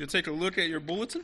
you'll take a look at your bulletin,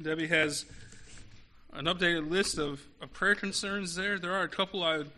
Debbie has an updated list of, of prayer concerns there. There are a couple I would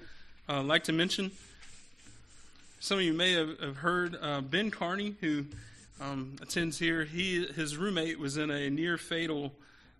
uh, like to mention. Some of you may have, have heard uh, Ben Carney, who um, attends here. He his roommate was in a near fatal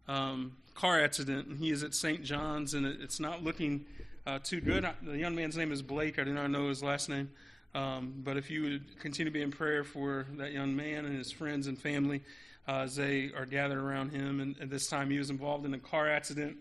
um, car accident, and he is at St. John's, and it, it's not looking uh, too good. The young man's name is Blake. I do not know his last name. Um, but if you would continue to be in prayer for that young man and his friends and family uh, as they are gathered around him, and at this time he was involved in a car accident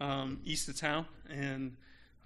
um, east of town, and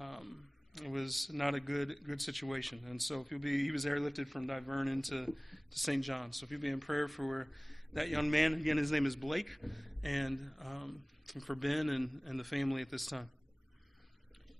um, it was not a good good situation. And so if you'll be, he was airlifted from Divernon to, to St. John. So if you'll be in prayer for that young man, again, his name is Blake, and um, for Ben and, and the family at this time.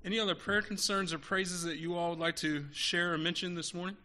Any other prayer concerns or praises that you all would like to share or mention this morning?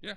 Yeah.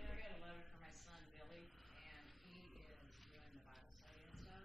Yeah, I got a letter from my son Billy, and he is doing the Bible study and stuff,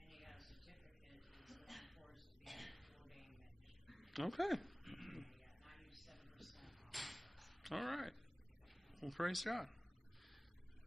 and he got a certificate he's looking for to be ordained minister. Okay. And he got ninety-seven percent off. All right. Well, praise God.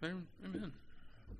Amen. Amen.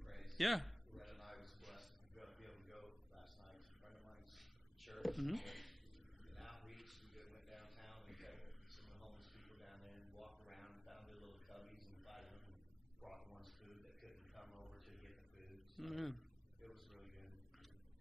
Praise. Yeah. Red and I was blessed to be able to go last night. A friend of mine's church. Mhm. An outreach. We go- went downtown. We got some of the homeless people down there and walked around, found their little cubbies and invited them. and Brought the ones food that couldn't come over to get the food. So Amen. it was really good. Awesome. Doing a blanket drive here next week or two. So it's getting colder to pass out the blankets for the homeless. So All right. if y'all have any extra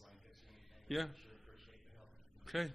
blankets or anything, Yeah. Sure appreciate the help. Okay.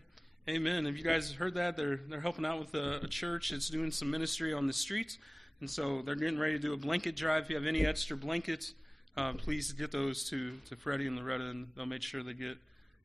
Amen. Have you guys heard that? They're they're helping out with a, a church that's doing some ministry on the streets, and so they're getting ready to do a blanket drive. If you have any extra blankets, uh, please get those to to Freddie and Loretta, and they'll make sure they get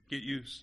get used.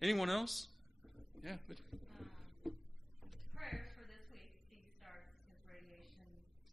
Anyone else? Yeah. Um, prayers for this week. Steve starts his radiation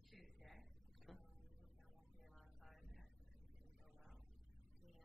Tuesday. Um, there won't be a lot of side effects, but it's going to go well.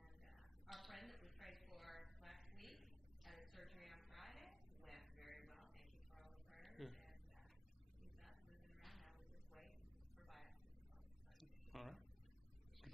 And uh, our friend that we prayed for last week had his surgery on Friday. Went very well. Thank you for all the prayers. Good. And uh, he's not moving around now. We just wait for biopsy. All right.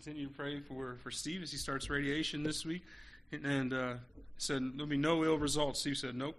Continue to pray for, for Steve as he starts radiation this week. And, uh, said there'll be no ill results. Steve said nope.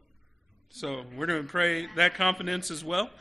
So we're going to pray that confidence as well.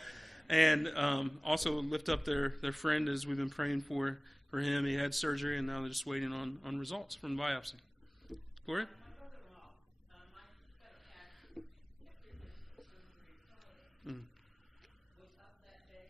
And um, also lift up their, their friend as we've been praying for, for him. He had surgery and now they're just waiting on, on results from biopsy. Gloria? My brother-in-law, uh, my brother had hip replacement surgery Friday. Mm. Was up that day,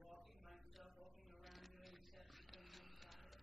walking myself, walking around doing steps and things inside it.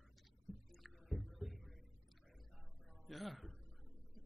He's doing really great. Praise God for all. Yeah.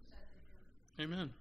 Sad to hear. Amen.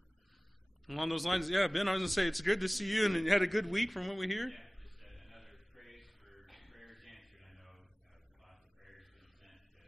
Along those lines, yeah, Ben, I was going to say it's good to see you and you had a good week from what we hear. Yeah, uh, another praise for prayers answered. I know uh, lots of prayers sent to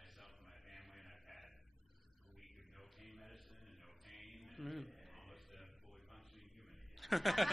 myself and my family, and I've had a week of no pain medicine and no pain, and almost a fully functioning human again.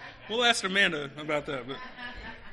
we'll ask Amanda about that, but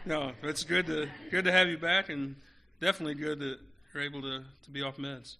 no, it's good to good to have you back, and definitely good that you're able to, to be off meds.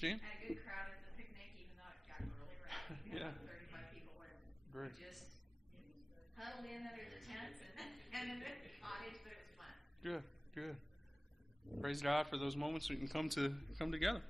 Jean? Had a good crowd at the picnic, even though it got really Yeah. Thirty-five people and Great. just huddled in under the tents and, and in the cottage, but it was fun. Good, good. Praise God for those moments we can come to come together.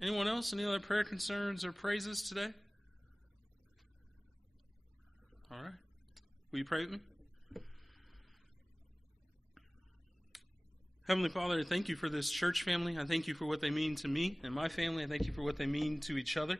Anyone else? Any other prayer concerns or praises today? All right. Will you pray with me? Heavenly Father, I thank you for this church family. I thank you for what they mean to me and my family. I thank you for what they mean to each other.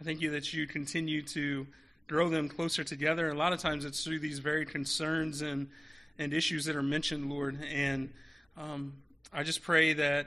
I thank you that you continue to grow them closer together. A lot of times it's through these very concerns and, and issues that are mentioned, Lord. And um, I just pray that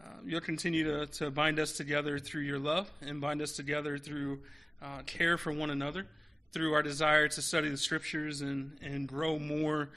uh, you'll continue to, to bind us together through your love and bind us together through uh, care for one another, through our desire to study the scriptures and, and grow more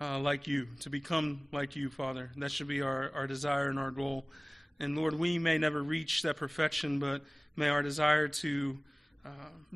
uh, like you, to become like you, Father. That should be our, our desire and our goal. And Lord, we may never reach that perfection, but may our desire to uh,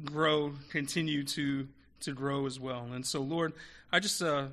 grow continue to to grow as well. And so, Lord, I just uh,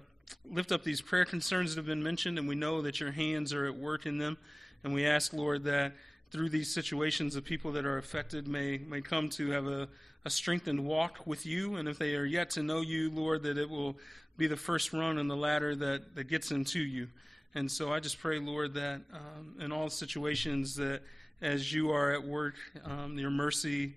lift up these prayer concerns that have been mentioned, and we know that your hands are at work in them. And we ask, Lord, that through these situations, the people that are affected may may come to have a, a strengthened walk with you. And if they are yet to know you, Lord, that it will be the first run on the ladder that, that gets them to you. And so I just pray, Lord, that um, in all situations that as you are at work, um, your mercy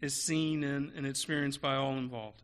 is seen and, and experienced by all involved.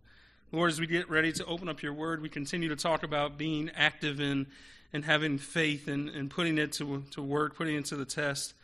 Lord, as we get ready to open up your word, we continue to talk about being active in and having faith and, and putting it to, to work, putting it to the test,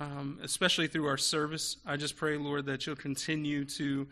um, especially through our service. I just pray, Lord, that you'll continue to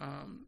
um,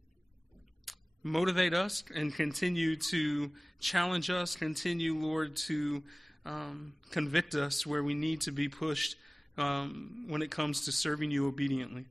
motivate us and continue to challenge us, continue, Lord, to um, convict us where we need to be pushed um, when it comes to serving you obediently.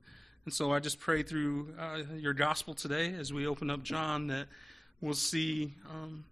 And so I just pray through uh, your gospel today as we open up John that we'll see um,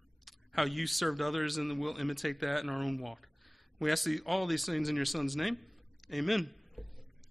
how you served others and we'll imitate that in our own walk. We ask all these things in your son's name. Amen.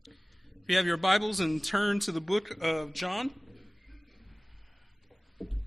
If you have your Bibles and turn to the book of John,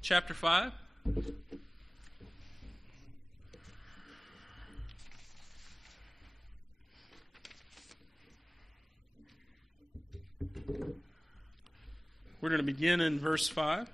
chapter 5. We're going to begin in verse 5.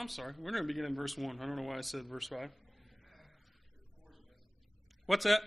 I'm sorry. We're going to begin in verse 1. I don't know why I said verse 5. What's that?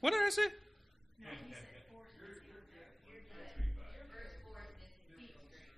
What did I say?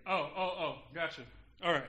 Oh, oh, oh, gotcha. All right.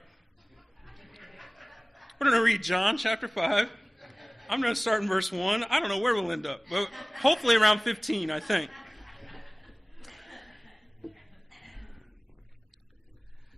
We're going to read John chapter 5. I'm going to start in verse 1. I don't know where we'll end up, but hopefully around 15, I think.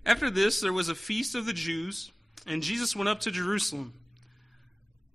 After this, there was a feast of the Jews, and Jesus went up to Jerusalem.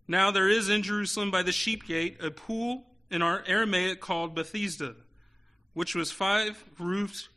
Now there is in Jerusalem by the sheep gate a pool in our Aramaic called Bethesda, which was five roofed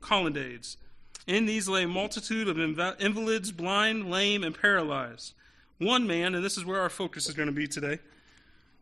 colonnades. In these lay a multitude of invalids, blind, lame, and paralyzed. One man, and this is where our focus is going to be today,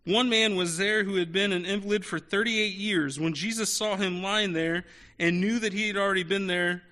one man was there who had been an invalid for 38 years. When Jesus saw him lying there and knew that he had already been there,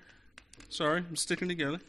sorry, I'm sticking together,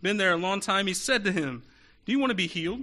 been there a long time, he said to him, Do you want to be healed?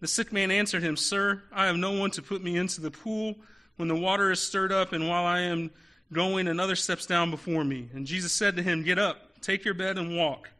The sick man answered him, Sir, I have no one to put me into the pool when the water is stirred up, and while I am going, another steps down before me. And Jesus said to him, Get up, take your bed, and walk.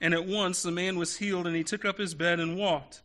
And at once the man was healed, and he took up his bed and walked.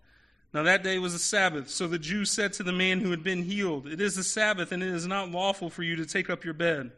Now that day was a Sabbath. So the Jews said to the man who had been healed, It is the Sabbath, and it is not lawful for you to take up your bed.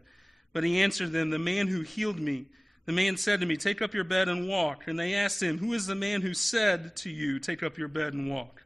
But he answered them, The man who healed me. The man said to me, Take up your bed and walk. And they asked him, Who is the man who said to you, Take up your bed and walk?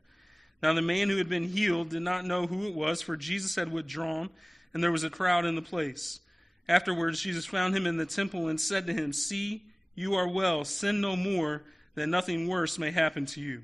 Now the man who had been healed did not know who it was, for Jesus had withdrawn, and there was a crowd in the place. Afterwards, Jesus found him in the temple and said to him, See, you are well. Sin no more, that nothing worse may happen to you.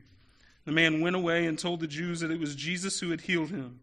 The man went away and told the Jews that it was Jesus who had healed him.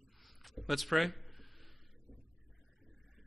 Let's pray.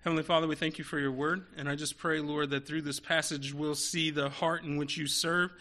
Heavenly Father, we thank you for your word. And I just pray, Lord, that through this passage we'll see the heart in which you serve.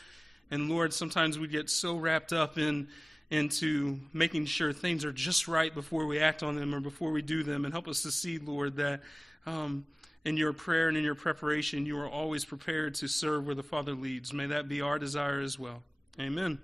And Lord, sometimes we get so wrapped up in into making sure things are just right before we act on them or before we do them. And help us to see, Lord, that um, in your prayer and in your preparation, you are always prepared to serve where the Father leads. May that be our desire as well. Amen.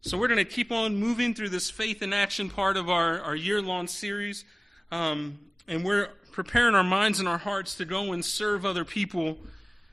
So, we're going to keep on moving through this faith in action part of our, our year long series. Um, and we're preparing our minds and our hearts to go and serve other people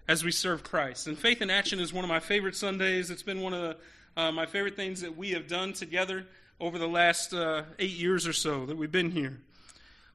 as we serve Christ. And faith in action is one of my favorite Sundays. It's been one of the, uh, my favorite things that we have done together over the last uh, eight years or so that we've been here.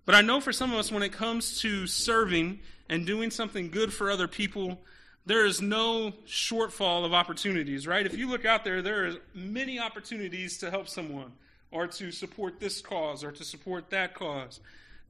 But I know for some of us, when it comes to serving and doing something good for other people, there is no shortfall of opportunities, right? If you look out there, there are many opportunities to help someone or to support this cause or to support that cause.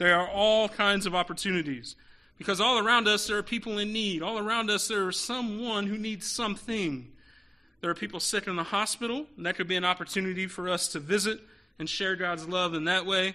There are all kinds of opportunities because all around us there are people in need. All around us there is someone who needs something. There are people sick in the hospital, and that could be an opportunity for us to visit and share God's love in that way.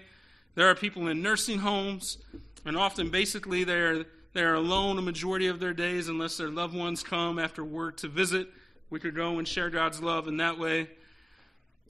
There are people in nursing homes, and often basically they're they're alone a majority of their days unless their loved ones come after work to visit. We could go and share God's love in that way.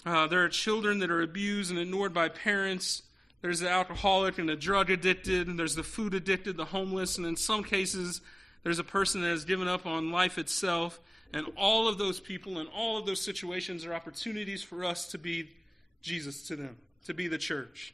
Uh, there are children that are abused and ignored by parents. There's the alcoholic and the drug addicted, and there's the food addicted, the homeless, and in some cases, there's a person that has given up on life itself And all of those people and all of those situations are opportunities for us to be Jesus to them, to be the church.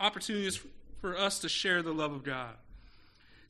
Opportunities for us to share the love of God.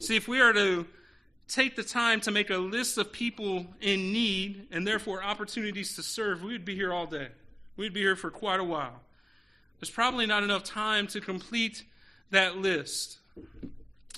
See, if we are to take the time to make a list of people in need and therefore opportunities to serve, we would be here all day. We'd be here for quite a while. There's probably not enough time to complete that list.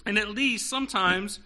And at least sometimes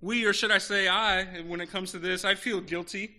we, or should I say I, when it comes to this, I feel guilty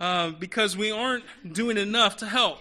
uh, because we aren't doing enough to help.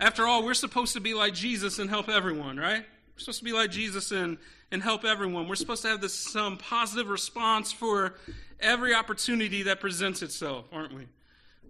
After all, we're supposed to be like Jesus and help everyone, right? We're supposed to be like Jesus and, and help everyone. We're supposed to have this some positive response for every opportunity that presents itself, aren't we?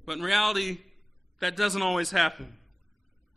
But in reality, that doesn't always happen.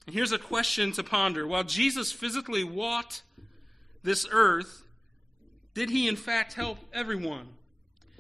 And here's a question to ponder. While Jesus physically walked this earth, did he in fact help everyone?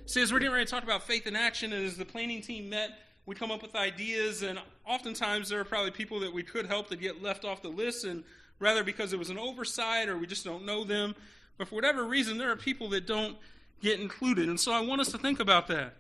See, as we're getting ready to talk about faith in action, and as the planning team met, we come up with ideas, and oftentimes there are probably people that we could help that get left off the list, and rather because it was an oversight or we just don't know them. But for whatever reason, there are people that don't get included. And so I want us to think about that.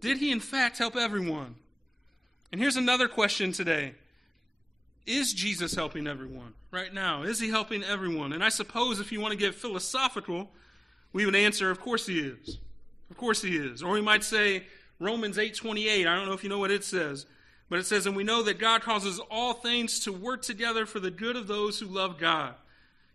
Did he in fact help everyone? And here's another question today Is Jesus helping everyone right now? Is he helping everyone? And I suppose if you want to get philosophical, we would answer, Of course he is. Of course he is. Or we might say, Romans 8:28. I don't know if you know what it says, but it says, "And we know that God causes all things to work together for the good of those who love God,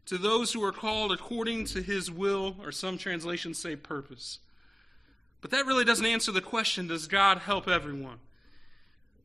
to those who are called according to his will, or some translations say purpose." But that really doesn't answer the question, does God help everyone?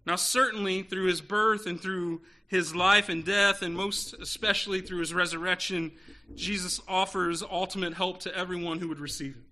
Now, certainly through his birth and through his life and death, and most especially through his resurrection, Jesus offers ultimate help to everyone who would receive it.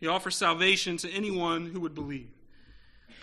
He offers salvation to anyone who would believe.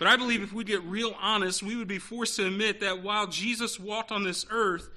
But I believe if we get real honest, we would be forced to admit that while Jesus walked on this earth,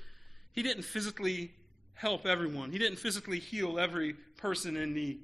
he didn't physically help everyone. He didn't physically heal every person in need.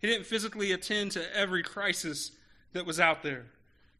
He didn't physically attend to every crisis that was out there.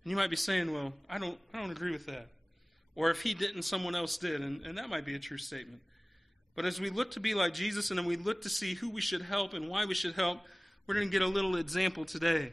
And you might be saying, well, I don't, I don't agree with that. Or if he didn't, someone else did. And, and that might be a true statement. But as we look to be like Jesus and then we look to see who we should help and why we should help, we're going to get a little example today.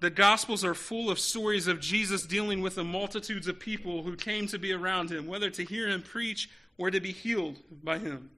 The Gospels are full of stories of Jesus dealing with the multitudes of people who came to be around him, whether to hear him preach or to be healed by him.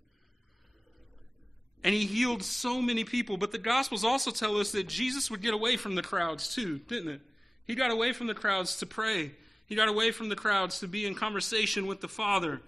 And he healed so many people. But the Gospels also tell us that Jesus would get away from the crowds too, didn't it? He got away from the crowds to pray, he got away from the crowds to be in conversation with the Father,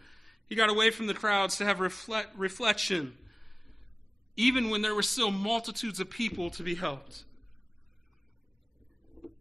he got away from the crowds to have reflect, reflection, even when there were still multitudes of people to be helped.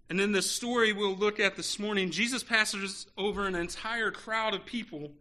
And in the story we'll look at this morning, Jesus passes over an entire crowd of people,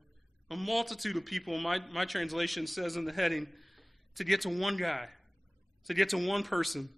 a multitude of people, my, my translation says in the heading, to get to one guy, to get to one person.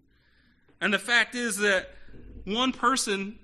And the fact is that one person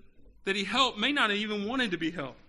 that he helped may not have even wanted to be helped.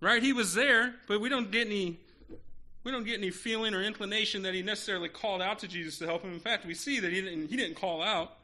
Right? He was there, but we don't get any we don't get any feeling or inclination that he necessarily called out to Jesus to help him. In fact, we see that he didn't he didn't call out.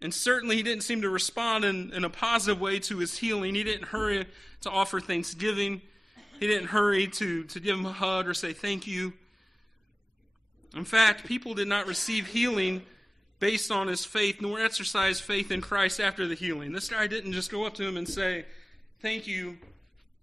And certainly he didn't seem to respond in, in a positive way to his healing. He didn't hurry to offer thanksgiving. He didn't hurry to, to give him a hug or say thank you. In fact, people did not receive healing based on his faith, nor exercise faith in Christ after the healing. This guy didn't just go up to him and say, Thank you,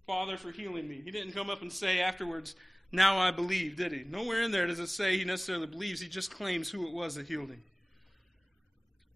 Father, for healing me. He didn't come up and say afterwards, Now I believe, did he? Nowhere in there does it say he necessarily believes. He just claims who it was that healed him.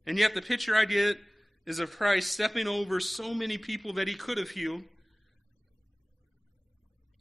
And yet, the picture I get is of Christ stepping over so many people that he could have healed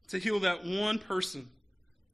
to heal that one person.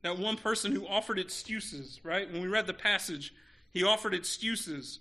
That one person who offered excuses, right? When we read the passage, he offered excuses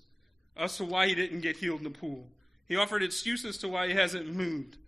as to why he didn't get healed in the pool. He offered excuses to why he hasn't moved.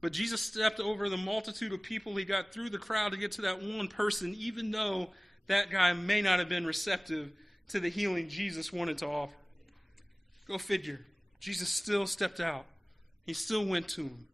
But Jesus stepped over the multitude of people. He got through the crowd to get to that one person, even though that guy may not have been receptive to the healing Jesus wanted to offer. Go figure. Jesus still stepped out, he still went to him.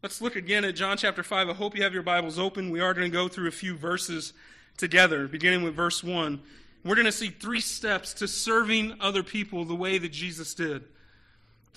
Let's look again at John chapter 5. I hope you have your Bibles open. We are going to go through a few verses together, beginning with verse 1. We're going to see three steps to serving other people the way that Jesus did.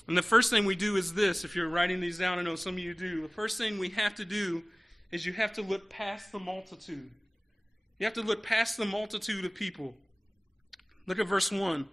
And the first thing we do is this. If you're writing these down, I know some of you do. The first thing we have to do is you have to look past the multitude. You have to look past the multitude of people. Look at verse 1.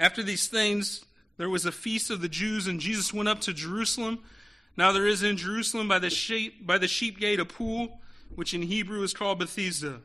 After these things, there was a feast of the Jews, and Jesus went up to Jerusalem. Now there is in Jerusalem by the sheep, by the sheep gate a pool, which in Hebrew is called Bethesda.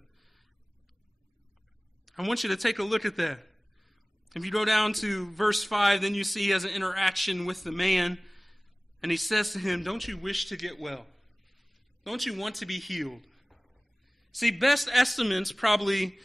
I want you to take a look at that. If you go down to verse 5, then you see he has an interaction with the man, and he says to him, Don't you wish to get well? Don't you want to be healed? See, best estimates probably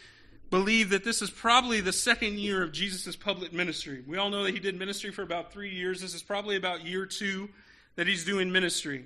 believe that this is probably the second year of Jesus' public ministry. We all know that he did ministry for about three years. This is probably about year two that he's doing ministry.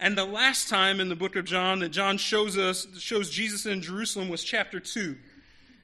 And the last time in the book of John that John shows us shows Jesus in Jerusalem was chapter 2.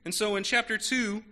And so in chapter 2,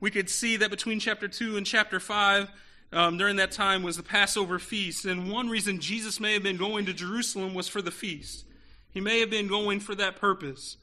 we could see that between chapter 2 and chapter 5, um, during that time was the Passover feast. And one reason Jesus may have been going to Jerusalem was for the feast. He may have been going for that purpose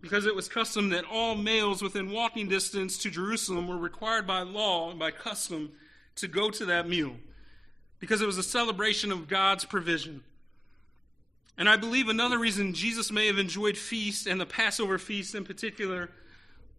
because it was custom that all males within walking distance to Jerusalem were required by law and by custom to go to that meal because it was a celebration of God's provision. And I believe another reason Jesus may have enjoyed feast and the Passover feast in particular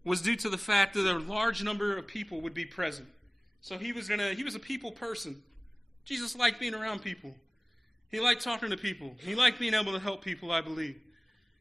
was due to the fact that a large number of people would be present. So he was gonna he was a people person. Jesus liked being around people. He liked talking to people. He liked being able to help people, I believe.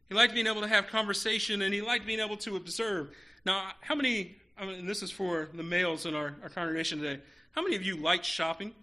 He liked being able to have conversation and he liked being able to observe. Now, how many, I mean, this is for the males in our, our congregation today, how many of you like shopping?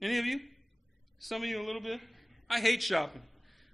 Any of you? Some of you a little bit? I hate shopping.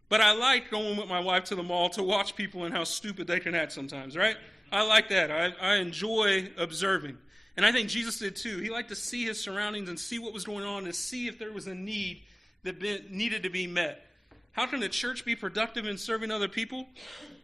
But I like going with my wife to the mall to watch people and how stupid they can act sometimes, right? I like that. I, I enjoy observing. And I think Jesus did too. He liked to see his surroundings and see what was going on and see if there was a need that needed to be met. How can the church be productive in serving other people?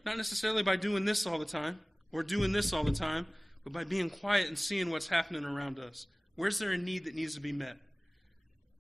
Not necessarily by doing this all the time or doing this all the time, but by being quiet and seeing what's happening around us. Where's there a need that needs to be met?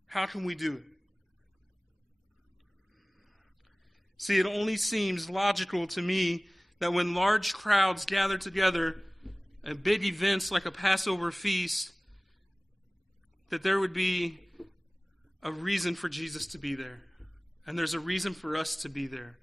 How can we do it? See, it only seems logical to me that when large crowds gather together at big events like a Passover feast, that there would be a reason for Jesus to be there. And there's a reason for us to be there.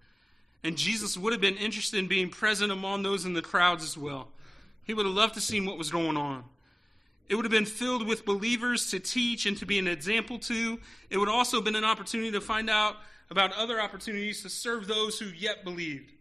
And Jesus would have been interested in being present among those in the crowds as well. He would have loved to see what was going on. It would have been filled with believers to teach and to be an example to. It would also have been an opportunity to find out about other opportunities to serve those who yet believed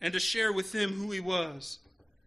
and to share with them who he was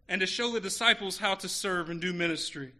and to show the disciples how to serve and do ministry.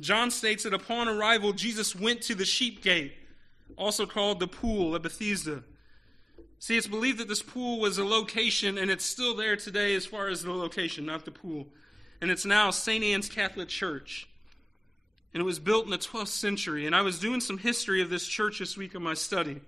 John states that upon arrival, Jesus went to the sheep gate, also called the pool of Bethesda. See, it's believed that this pool was a location, and it's still there today as far as the location, not the pool. And it's now St. Anne's Catholic Church. And it was built in the 12th century. And I was doing some history of this church this week in my study.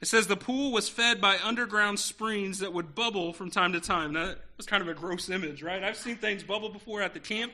It says the pool was fed by underground springs that would bubble from time to time. Now, that was kind of a gross image, right? I've seen things bubble before at the camp.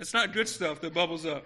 It's not good stuff that bubbles up.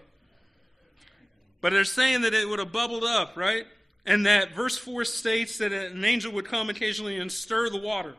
But they're saying that it would have bubbled up, right? And that verse 4 states that an angel would come occasionally and stir the water.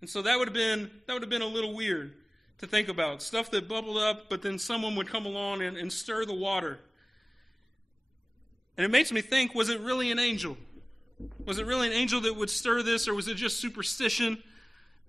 And so that would have been that would have been a little weird to think about. Stuff that bubbled up, but then someone would come along and, and stir the water. And it makes me think, was it really an angel? Was it really an angel that would stir this, or was it just superstition?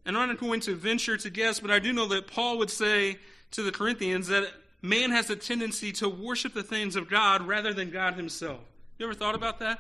And I'm not going to venture to guess, but I do know that Paul would say to the Corinthians that man has a tendency to worship the things of God rather than God himself. You ever thought about that?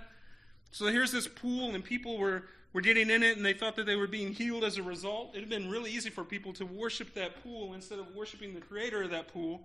So here's this pool, and people were, were getting in it, and they thought that they were being healed as a result. It had been really easy for people to worship that pool instead of worshiping the creator of that pool,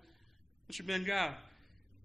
which had been God.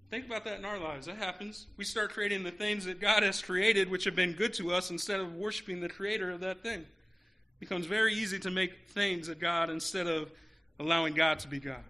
Think about that in our lives. That happens. We start creating the things that God has created, which have been good to us, instead of worshiping the creator of that thing. It becomes very easy to make things a God instead of allowing God to be God.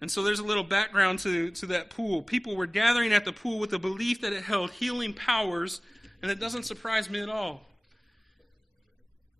And so there's a little background to, to that pool. People were gathering at the pool with the belief that it held healing powers, and it doesn't surprise me at all.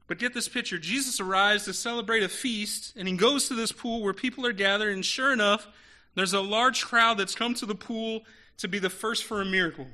But get this picture Jesus arrives to celebrate a feast, and he goes to this pool where people are gathered, and sure enough, there's a large crowd that's come to the pool to be the first for a miracle.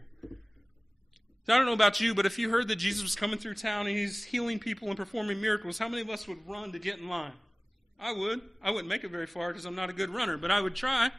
I don't know about you, but if you heard that Jesus was coming through town and he's healing people and performing miracles, how many of us would run to get in line? I would. I wouldn't make it very far because I'm not a good runner, but I would try.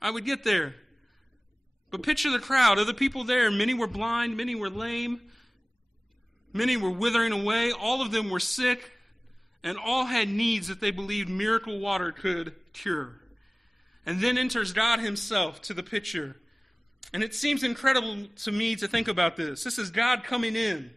I would get there. But picture the crowd of the people there. Many were blind, many were lame, many were withering away. All of them were sick, and all had needs that they believed miracle water could cure. And then enters God Himself to the picture. And it seems incredible to me to think about this. This is God coming in.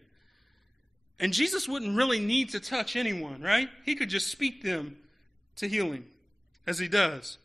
And Jesus wouldn't really need to touch anyone, right? He could just speak them to healing, as He does.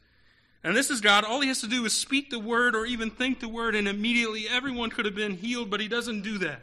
And this is God. All He has to do is speak the word or even think the word, and immediately everyone could have been healed, but He doesn't do that.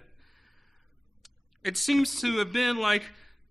It seems to have been like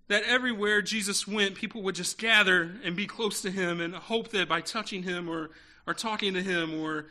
that everywhere Jesus went, people would just gather and be close to him and hope that by touching him or, or talking to him or,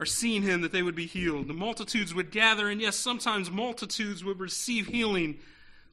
or seeing him that they would be healed. The multitudes would gather, and yes, sometimes multitudes would receive healing,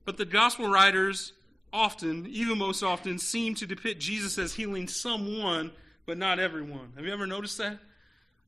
but the gospel writers often, even most often, seem to depict Jesus as healing someone, but not everyone. Have you ever noticed that?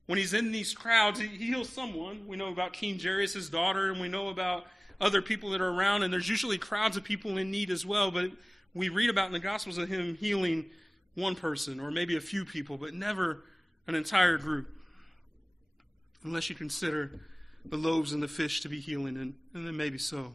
When he's in these crowds, he heals someone. We know about King Jairus' daughter, and we know about other people that are around, and there's usually crowds of people in need as well. But we read about in the Gospels of him healing one person or maybe a few people, but never an entire group, unless you consider the loaves and the fish to be healing, and, and then maybe so.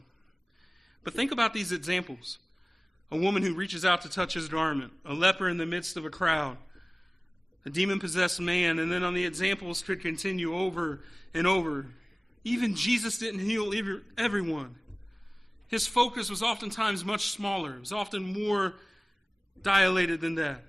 But think about these examples a woman who reaches out to touch his garment, a leper in the midst of a crowd, a demon possessed man, and then on the examples could continue over and over. Even Jesus didn't heal everyone. His focus was oftentimes much smaller, it was often more dilated than that.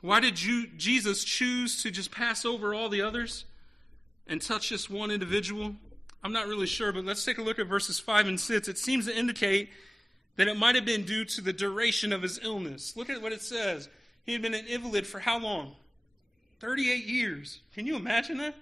Why did you, Jesus choose to just pass over all the others and touch this one individual? I'm not really sure, but let's take a look at verses 5 and 6. It seems to indicate that it might have been due to the duration of his illness. Look at what it says. He had been an invalid for how long? 38 years. Can you imagine that?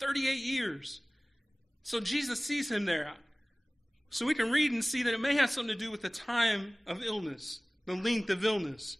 38 years. So Jesus sees him there. So we can read and see that it may have something to do with the time of illness, the length of illness.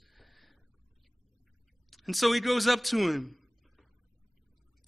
And so he goes up to him.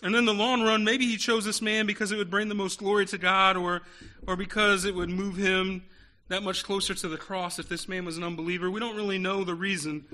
And in the long run, maybe he chose this man because it would bring the most glory to God or, or because it would move him that much closer to the cross if this man was an unbeliever. We don't really know the reason.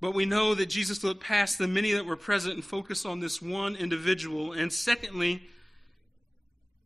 But we know that Jesus looked past the many that were present and focused on this one individual. And secondly,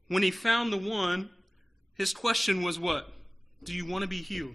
when he found the one, his question was what? Do you want to be healed?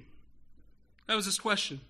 That was his question.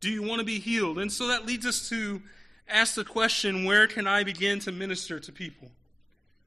Do you want to be healed? And so that leads us to ask the question where can I begin to minister to people?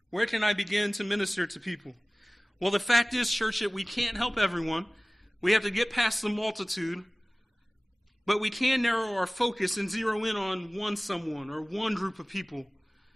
Where can I begin to minister to people? Well, the fact is, church, that we can't help everyone. We have to get past the multitude, but we can narrow our focus and zero in on one someone or one group of people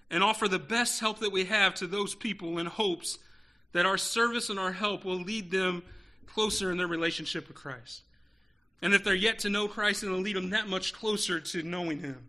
and offer the best help that we have to those people in hopes that our service and our help will lead them closer in their relationship with Christ. And if they're yet to know Christ, it'll lead them that much closer to knowing Him.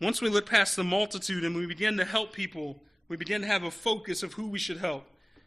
Once we look past the multitude and we begin to help people, we begin to have a focus of who we should help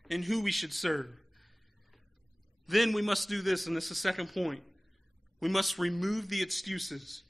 and who we should serve. Then we must do this, and this is the second point. We must remove the excuses.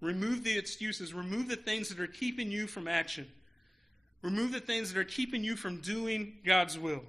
Remove the excuses. Remove the things that are keeping you from action. Remove the things that are keeping you from doing God's will.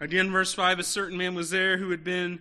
Again, verse 5 a certain man was there who had been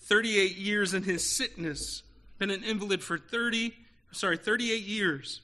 38 years in his sickness, been an invalid for 30, sorry, 38 years.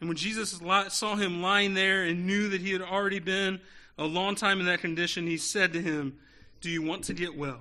And when Jesus saw him lying there and knew that he had already been a long time in that condition, he said to him, Do you want to get well?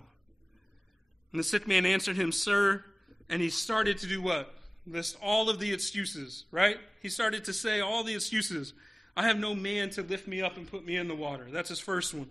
And the sick man answered him, Sir, and he started to do what? List all of the excuses, right? He started to say all the excuses. I have no man to lift me up and put me in the water. That's his first one.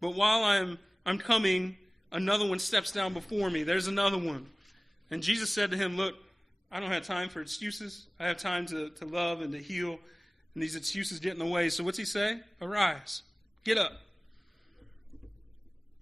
But while I'm I'm coming, another one steps down before me. There's another one. And Jesus said to him, Look, I don't have time for excuses. I have time to, to love and to heal. And these excuses get in the way. So what's he say? Arise. Get up.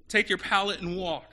Take your pallet and walk.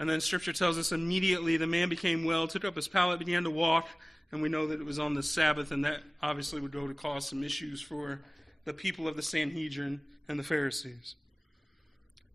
And then scripture tells us immediately the man became well, took up his pallet, began to walk, and we know that it was on the Sabbath, and that obviously would go to cause some issues for the people of the Sanhedrin and the Pharisees.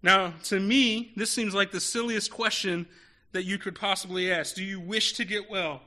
Now, to me, this seems like the silliest question that you could possibly ask. Do you wish to get well?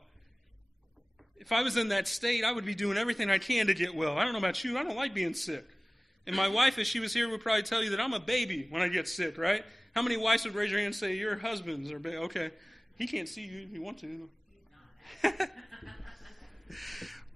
If I was in that state, I would be doing everything I can to get well. I don't know about you, I don't like being sick. And my wife, if she was here, would probably tell you that I'm a baby when I get sick, right? How many wives would raise your hand and say, Your husbands are? Okay. He can't see you if you want to.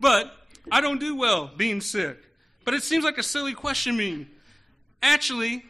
but I don't do well being sick. But it seems like a silly question to me. Actually,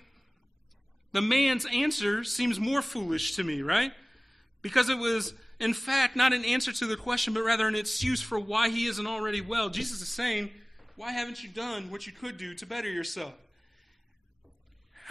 the man's answer seems more foolish to me, right? Because it was, in fact, not an answer to the question, but rather an excuse for why he isn't already well. Jesus is saying, Why haven't you done what you could do to better yourself?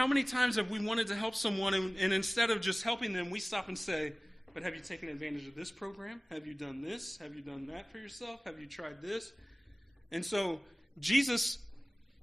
How many times have we wanted to help someone, and, and instead of just helping them, we stop and say, But have you taken advantage of this program? Have you done this? Have you done that for yourself? Have you tried this? And so, Jesus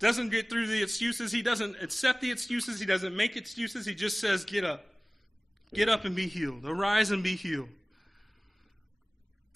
doesn't get through the excuses. He doesn't accept the excuses. He doesn't make excuses. He just says, Get up. Get up and be healed. Arise and be healed.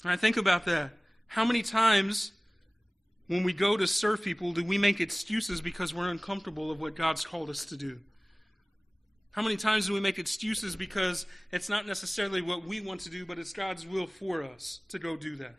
And I think about that. How many times when we go to serve people do we make excuses because we're uncomfortable of what God's called us to do? How many times do we make excuses because it's not necessarily what we want to do, but it's God's will for us to go do that?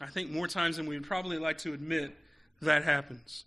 I think more times than we'd probably like to admit that happens.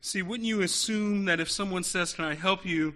See, wouldn't you assume that if someone says, Can I help you?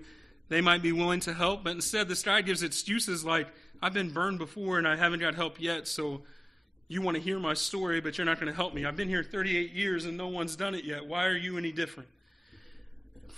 they might be willing to help? But instead, this guy gives excuses like, I've been burned before and I haven't got help yet, so you want to hear my story, but you're not going to help me. I've been here 38 years and no one's done it yet. Why are you any different?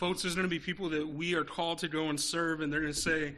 Folks, there's going to be people that we are called to go and serve, and they're going to say,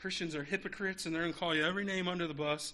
Christians are hypocrites, and they're going to call you every name under the bus,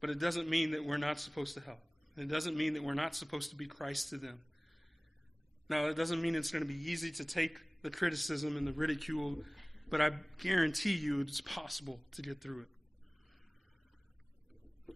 but it doesn't mean that we're not supposed to help. It doesn't mean that we're not supposed to be Christ to them. Now, it doesn't mean it's going to be easy to take the criticism and the ridicule, but I guarantee you it's possible to get through it.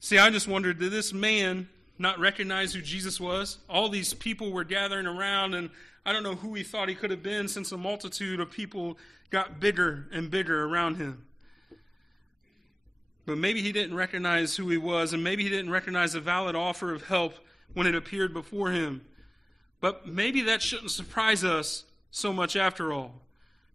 See, I just wondered did this man not recognize who Jesus was? All these people were gathering around, and I don't know who he thought he could have been since a multitude of people got bigger and bigger around him. But maybe he didn't recognize who he was, and maybe he didn't recognize a valid offer of help when it appeared before him. But maybe that shouldn't surprise us so much after all,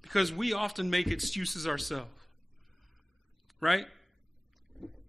because we often make excuses ourselves. Right?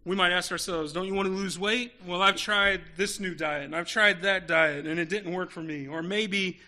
We might ask ourselves, don't you want to lose weight? Well, I've tried this new diet, and I've tried that diet, and it didn't work for me. Or maybe,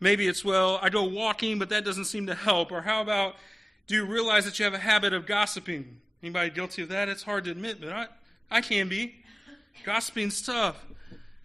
maybe it's, well, I go walking, but that doesn't seem to help. Or how about, do you realize that you have a habit of gossiping? Anybody guilty of that? It's hard to admit, but I, I can be. Gossiping's tough.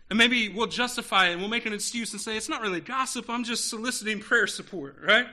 And maybe we'll justify it and we'll make an excuse and say, it's not really gossip, I'm just soliciting prayer support, right?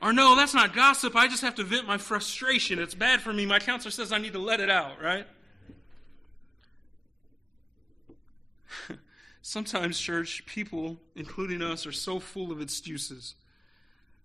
or no, that's not gossip, I just have to vent my frustration. It's bad for me. My counselor says I need to let it out, right? Sometimes, church, people, including us, are so full of excuses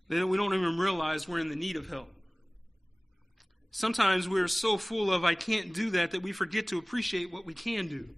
that we don't even realize we're in the need of help. Sometimes we're so full of, I can't do that, that we forget to appreciate what we can do.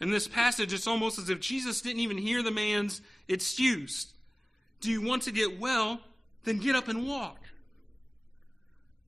In this passage, it's almost as if Jesus didn't even hear the man's excuse. Do you want to get well? Then get up and walk.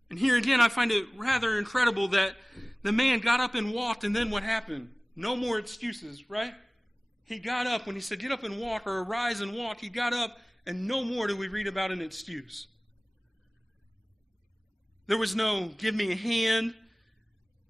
And here again, I find it rather incredible that the man got up and walked, and then what happened? No more excuses, right? He got up when he said, Get up and walk, or arise and walk. He got up, and no more do we read about an excuse. There was no give me a hand,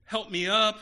help me up,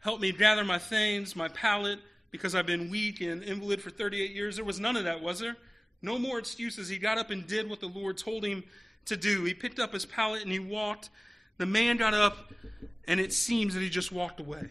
help me gather my things, my pallet, because I've been weak and invalid for 38 years. There was none of that, was there? No more excuses. He got up and did what the Lord told him to do. He picked up his pallet and he walked. The man got up, and it seems that he just walked away.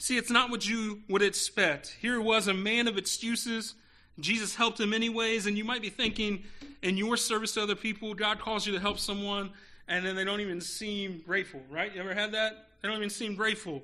See, it's not what you would expect. Here was a man of excuses. Jesus helped him anyways, and you might be thinking, in your service to other people, God calls you to help someone, and then they don't even seem grateful, right? You ever had that? They don't even seem grateful.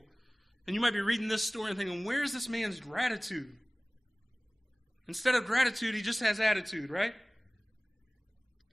And you might be reading this story and thinking, where's this man's gratitude? Instead of gratitude, he just has attitude, right?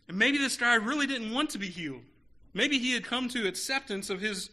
And maybe this guy really didn't want to be healed. Maybe he had come to acceptance of his,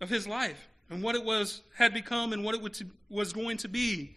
of his life and what it was had become and what it to, was going to be.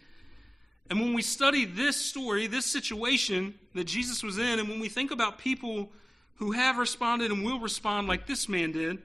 And when we study this story, this situation that Jesus was in, and when we think about people who have responded and will respond like this man did,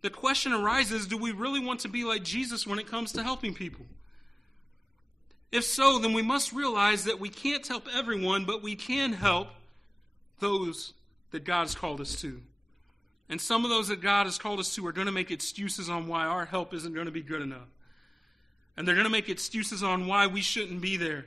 the question arises do we really want to be like Jesus when it comes to helping people? If so, then we must realize that we can't help everyone, but we can help those that God has called us to. And some of those that God has called us to are going to make excuses on why our help isn't going to be good enough. And they're going to make excuses on why we shouldn't be there.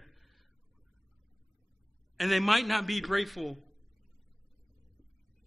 And they might not be grateful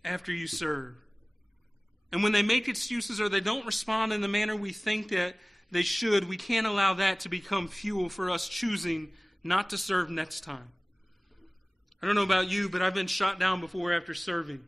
after you serve. And when they make excuses or they don't respond in the manner we think that they should, we can't allow that to become fuel for us choosing not to serve next time. I don't know about you, but I've been shot down before after serving.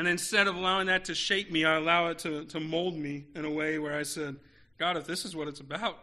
And instead of allowing that to shape me, I allow it to, to mold me in a way where I said, God, if this is what it's about,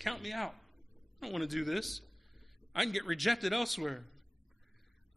count me out. I don't want to do this. I can get rejected elsewhere.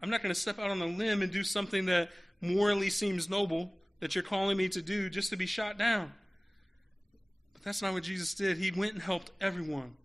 I'm not going to step out on a limb and do something that morally seems noble that you're calling me to do just to be shot down. But that's not what Jesus did. He went and helped everyone.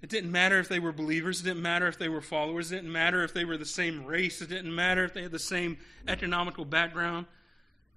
It didn't matter if they were believers. It didn't matter if they were followers. It didn't matter if they were the same race. It didn't matter if they had the same economical background.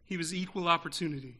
He was equal opportunity.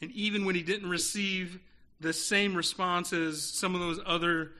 And even when he didn't receive the same response as some of those other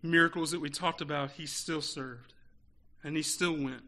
miracles that we talked about, he still served. And he still went.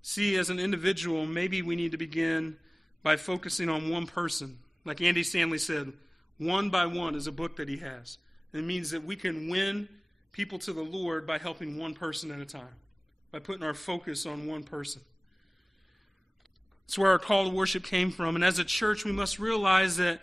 See, as an individual, maybe we need to begin by focusing on one person. Like Andy Stanley said, one by one is a book that he has. And it means that we can win people to the Lord by helping one person at a time, by putting our focus on one person. It's where our call to worship came from. And as a church, we must realize that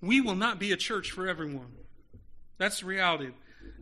we will not be a church for everyone. That's the reality.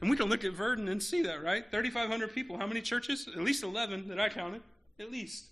And we can look at Virden and see that, right? 3,500 people. How many churches? At least 11 that I counted. At least.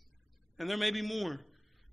And there may be more.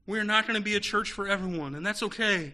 We're not going to be a church for everyone, and that's okay.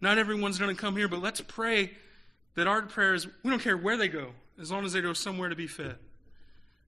Not everyone's going to come here, but let's pray that our prayer is we don't care where they go, as long as they go somewhere to be fed,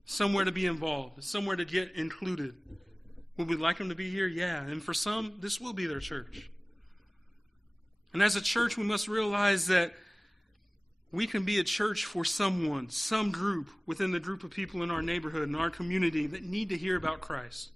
somewhere to be involved, somewhere to get included. Would we like them to be here? Yeah. And for some, this will be their church. And as a church, we must realize that we can be a church for someone, some group within the group of people in our neighborhood, in our community that need to hear about Christ.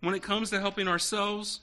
When it comes to helping ourselves,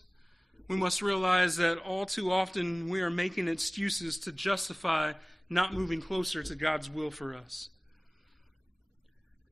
we must realize that all too often we are making excuses to justify not moving closer to God's will for us.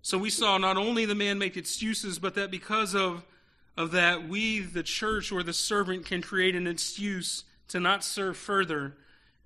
So we saw not only the man make excuses, but that because of, of that, we, the church or the servant, can create an excuse to not serve further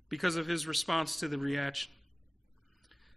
because of his response to the reaction.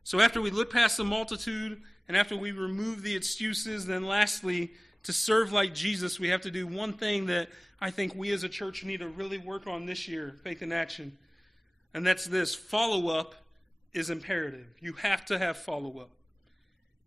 So after we look past the multitude and after we remove the excuses, then lastly, to serve like Jesus, we have to do one thing that I think we as a church need to really work on this year, faith in action. And that's this follow up is imperative. You have to have follow up.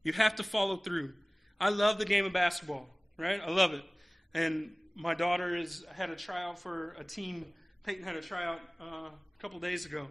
You have to follow through. I love the game of basketball, right? I love it. And my daughter has had a tryout for a team. Peyton had a tryout uh, a couple days ago.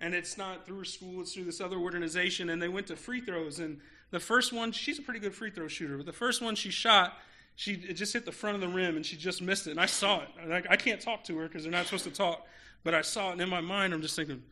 And it's not through school, it's through this other organization. And they went to free throws. And the first one, she's a pretty good free throw shooter, but the first one she shot, she just hit the front of the rim and she just missed it. And I saw it. I, I can't talk to her because they're not supposed to talk, but I saw it. And in my mind, I'm just thinking,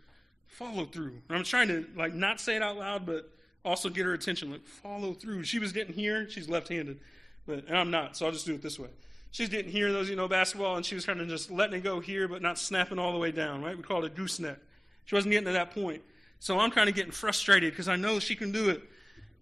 follow through. And I'm trying to like not say it out loud, but also get her attention. Like follow through. She was getting here. She's left-handed, but and I'm not, so I'll just do it this way. She's getting here. Those you know basketball, and she was kind of just letting it go here, but not snapping all the way down. Right? We call it a gooseneck. She wasn't getting to that point. So I'm kind of getting frustrated because I know she can do it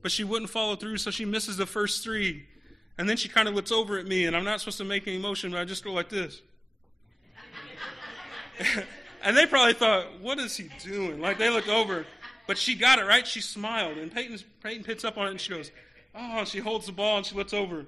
but she wouldn't follow through, so she misses the first three. And then she kind of looks over at me, and I'm not supposed to make any motion, but I just go like this. and they probably thought, what is he doing? Like they looked over, but she got it right. She smiled, and Peyton, Peyton picks up on it, and she goes, oh, she holds the ball, and she looks over.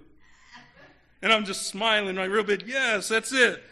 And I'm just smiling, like real big, yes, that's it.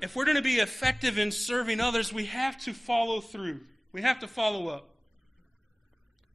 If we're going to be effective in serving others, we have to follow through. We have to follow up.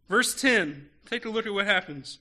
Verse 10 Take a look at what happens.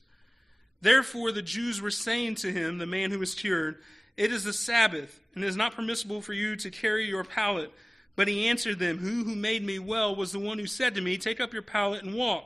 Therefore, the Jews were saying to him, the man who was cured, It is the Sabbath, and it is not permissible for you to carry your pallet. But he answered them, Who who made me well was the one who said to me, Take up your pallet and walk.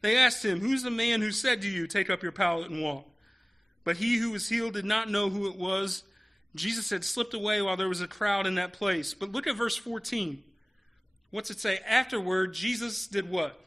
They asked him, Who's the man who said to you, Take up your pallet and walk? But he who was healed did not know who it was. Jesus had slipped away while there was a crowd in that place. But look at verse 14. What's it say? Afterward, Jesus did what?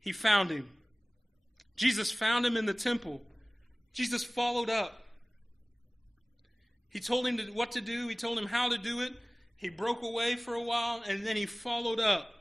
He found him Jesus found him in the temple. Jesus followed up. He told him to, what to do, he told him how to do it. He broke away for a while, and then he followed up.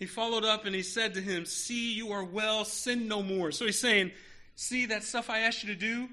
He followed up and he said to him, See, you are well, sin no more. So he's saying, See, that stuff I asked you to do,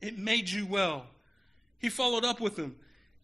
it made you well. He followed up with him.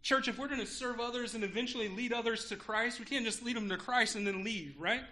Church, if we're going to serve others and eventually lead others to Christ, we can't just lead them to Christ and then leave, right?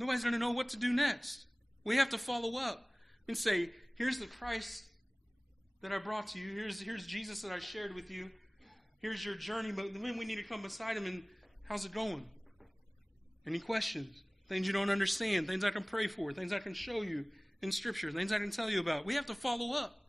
Nobody's going to know what to do next. We have to follow up and say, here's the Christ that I brought to you. Here's, here's Jesus that I shared with you. Here's your journey. But then we need to come beside him and how's it going? Any questions? things you don't understand, things I can pray for, things I can show you in Scripture, things I can tell you about. We have to follow up.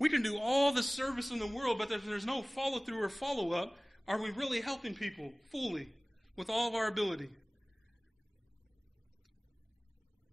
We can do all the service in the world, but if there's no follow through or follow up, are we really helping people fully with all of our ability?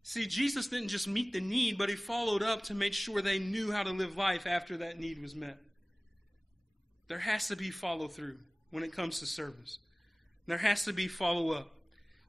See, Jesus didn't just meet the need, but he followed up to make sure they knew how to live life after that need was met. There has to be follow through when it comes to service. There has to be follow up.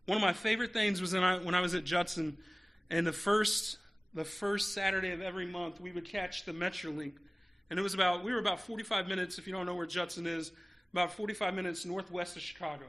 One of my favorite things was when I, when I was at Judson, and the first the first Saturday of every month we would catch the Metrolink, and it was about we were about 45 minutes. If you don't know where Judson is, about 45 minutes northwest of Chicago.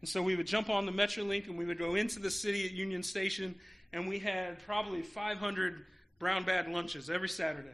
And so we would jump on the Metrolink and we would go into the city at Union Station, and we had probably 500 brown bag lunches every Saturday.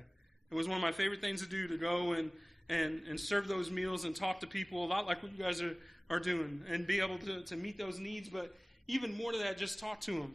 It was one of my favorite things to do to go and and, and serve those meals and talk to people a lot like what you guys are, are doing and be able to, to meet those needs, but even more to that, just talk to them.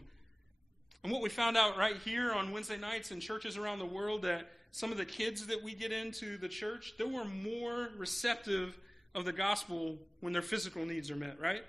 And what we found out right here on Wednesday nights in churches around the world that some of the kids that we get into the church, they were more receptive of the gospel when their physical needs are met, right?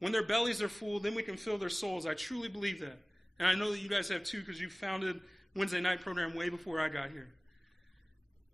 When their bellies are full, then we can fill their souls. I truly believe that. And I know that you guys have too because you founded Wednesday night program way before I got here.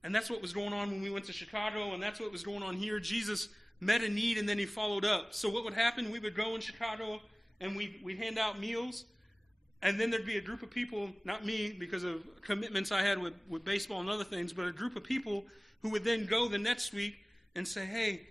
And that's what was going on when we went to Chicago, and that's what was going on here. Jesus met a need and then he followed up. So, what would happen? We would go in Chicago and we'd, we'd hand out meals, and then there'd be a group of people, not me because of commitments I had with, with baseball and other things, but a group of people who would then go the next week and say, Hey,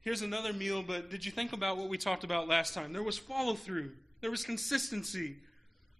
here's another meal, but did you think about what we talked about last time? There was follow through, there was consistency.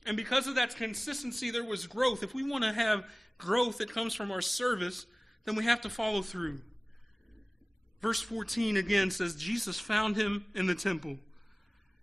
And because of that consistency, there was growth. If we want to have growth that comes from our service, then we have to follow through. Verse 14 again says, Jesus found him in the temple.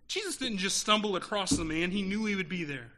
Jesus didn't just stumble across the man, he knew he would be there.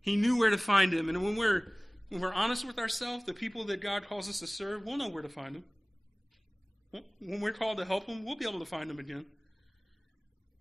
He knew where to find him. And when we're, when we're honest with ourselves, the people that God calls us to serve, we'll know where to find them. When we're called to help them, we'll be able to find them again.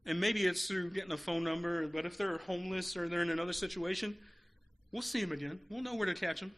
And maybe it's through getting a phone number, but if they're homeless or they're in another situation, we'll see them again. We'll know where to catch them.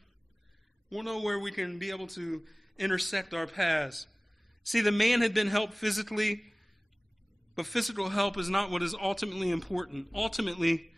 We'll know where we can be able to intersect our paths. See, the man had been helped physically, but physical help is not what is ultimately important. Ultimately,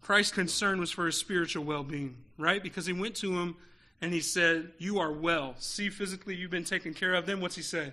Christ's concern was for his spiritual well being, right? Because he went to him and he said, You are well. See, physically, you've been taken care of. Then what's he say?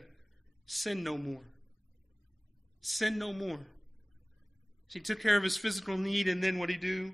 Sin no more. Sin no more. He took care of his physical need, and then what did he do?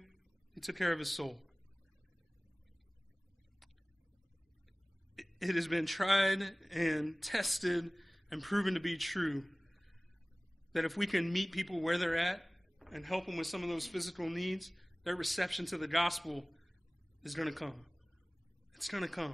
He took care of his soul. it has been tried and tested and proven to be true that if we can meet people where they're at and help them with some of those physical needs, their reception to the gospel is going to come. It's going to come.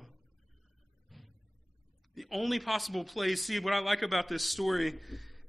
The only possible place, see, what I like about this story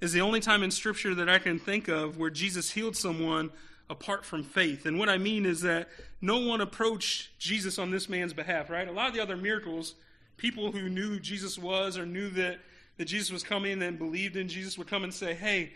is the only time in Scripture that I can think of where Jesus healed someone apart from faith. And what I mean is that no one approached Jesus on this man's behalf, right? A lot of the other miracles people who knew who Jesus was or knew that, that Jesus was coming and believed in Jesus would come and say, Hey,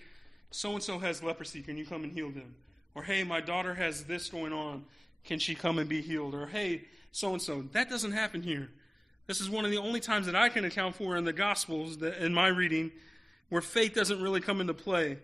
so and so has leprosy. Can you come and heal them? Or, Hey, my daughter has this going on. Can she come and be healed? Or, Hey, so and so. That doesn't happen here. This is one of the only times that I can account for in the Gospels, that, in my reading, where faith doesn't really come into play.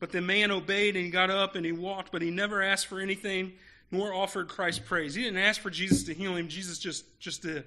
But the man obeyed and he got up and he walked, but he never asked for anything nor offered Christ praise. He didn't ask for Jesus to heal him, Jesus just, just did.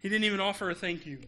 He didn't even offer a thank you.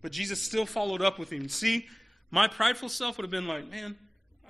But Jesus still followed up with him. See, my prideful self would have been like, man,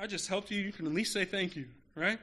I just helped you. You can at least say thank you, right?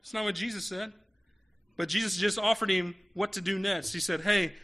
That's not what Jesus said. But Jesus just offered him what to do next. He said, hey,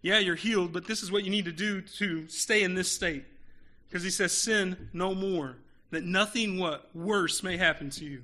yeah, you're healed, but this is what you need to do to stay in this state. Because he says, sin no more, that nothing what worse may happen to you.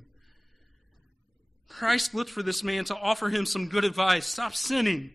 Christ looked for this man to offer him some good advice. Stop sinning.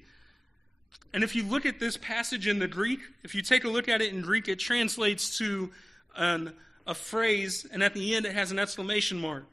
And if you look at this passage in the Greek, if you take a look at it in Greek, it translates to an, a phrase, and at the end it has an exclamation mark.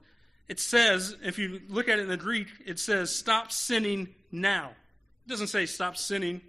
It says, if you look at it in the Greek, it says, stop sinning now. It doesn't say stop sinning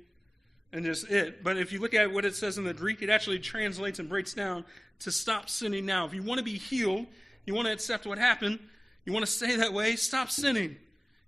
and just it. But if you look at what it says in the Greek, it actually translates and breaks down to stop sinning now. If you want to be healed, you want to accept what happened, you want to stay that way, stop sinning.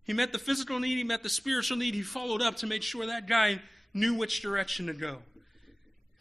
He met the physical need, he met the spiritual need. He followed up to make sure that guy knew which direction to go.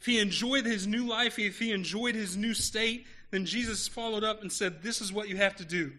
If he enjoyed his new life, if he enjoyed his new state, then Jesus followed up and said, This is what you have to do.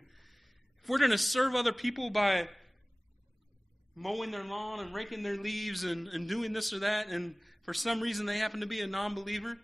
if we're going to serve other people by mowing their lawn and raking their leaves and, and doing this or that, and for some reason they happen to be a non believer,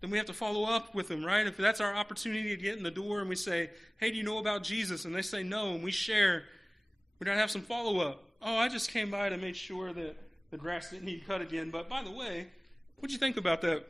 then we have to follow up with them, right? If that's our opportunity to get in the door and we say, hey, do you know about Jesus? And they say no, and we share, we got to have some follow up. Oh, I just came by to make sure that the grass didn't need cut again. But by the way, what'd you think about that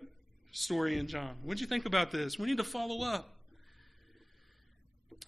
story in John? What'd you think about this? We need to follow up.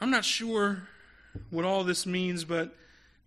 I'm not sure what all this means, but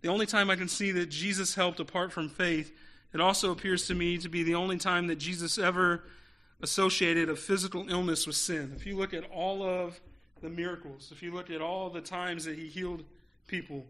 the only time I can see that Jesus helped apart from faith, it also appears to me to be the only time that Jesus ever associated a physical illness with sin. If you look at all of the miracles, if you look at all the times that he healed people,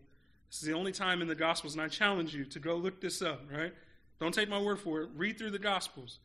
this is the only time in the Gospels, and I challenge you to go look this up, right? Don't take my word for it. Read through the Gospels.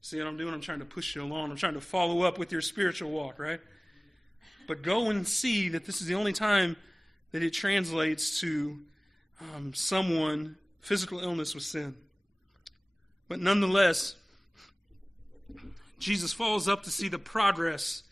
See what I'm doing? I'm trying to push you along. I'm trying to follow up with your spiritual walk, right? But go and see that this is the only time that it translates to um, someone physical illness with sin. But nonetheless, Jesus follows up to see the progress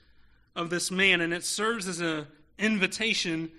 of this man, and it serves as an invitation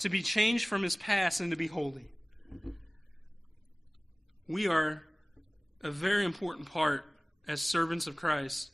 to be changed from his past and to be holy. We are a very important part as servants of Christ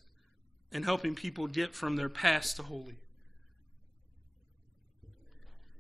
in helping people get from their past to holy.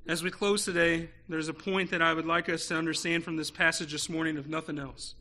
As we close today, there's a point that I would like us to understand from this passage this morning, if nothing else.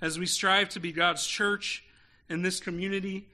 As we strive to be God's church in this community,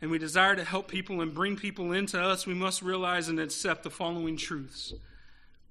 and we desire to help people and bring people into us, we must realize and accept the following truths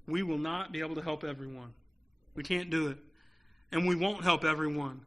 we will not be able to help everyone. We can't do it. And we won't help everyone.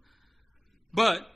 But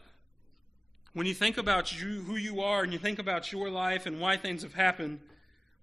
when you think about you, who you are and you think about your life and why things have happened,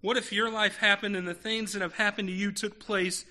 what if your life happened and the things that have happened to you took place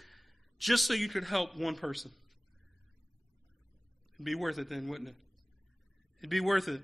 just so you could help one person? It'd be worth it then, wouldn't it? It'd be worth it.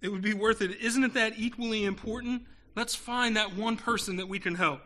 It would be worth it. Isn't it that equally important? Let's find that one person that we can help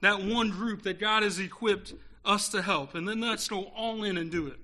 that one group that God has equipped us to help. And then let's go all in and do it.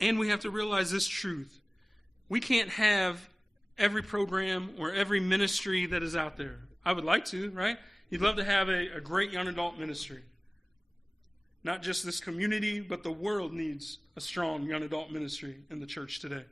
And we have to realize this truth we can't have every program or every ministry that is out there. I would like to, right? You'd love to have a, a great young adult ministry. Not just this community, but the world needs a strong young adult ministry in the church today.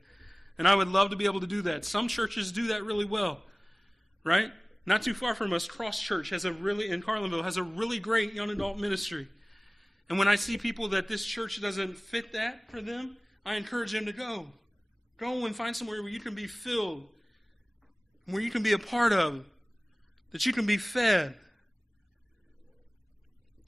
And I would love to be able to do that. Some churches do that really well, right? Not too far from us, Cross Church has a really, in Carlinville, has a really great young adult ministry. And when I see people that this church doesn't fit that for them, I encourage them to go. Go and find somewhere where you can be filled, where you can be a part of, that you can be fed.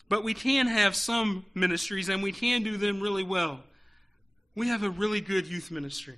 But we can have some ministries, and we can do them really well. We have a really good youth ministry.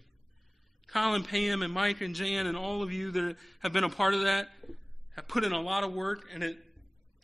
Colin, Pam, and Mike, and Jan, and all of you that have been a part of that, have put in a lot of work, and it,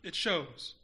it shows.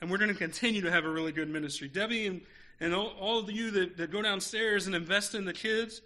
And we're going to continue to have a really good ministry. Debbie and, and all, all of you that, that go downstairs and invest in the kids,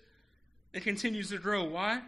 it continues to grow. Why?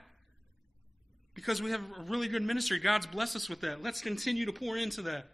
Because we have a really good ministry. God's blessed us with that. Let's continue to pour into that.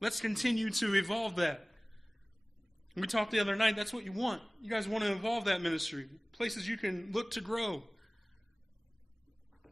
Let's continue to evolve that. We talked the other night, that's what you want. You guys want to evolve that ministry, places you can look to grow.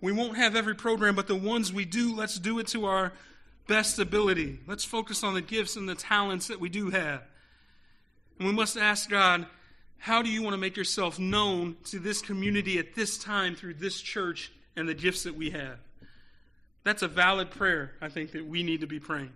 We won't have every program, but the ones we do, let's do it to our best ability. Let's focus on the gifts and the talents that we do have. And we must ask God, how do you want to make yourself known to this community at this time through this church and the gifts that we have? That's a valid prayer, I think, that we need to be praying.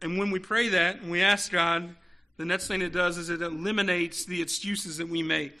And when we pray that and we ask God, the next thing it does is it eliminates the excuses that we make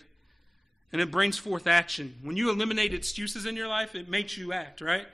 and it brings forth action. When you eliminate excuses in your life, it makes you act, right?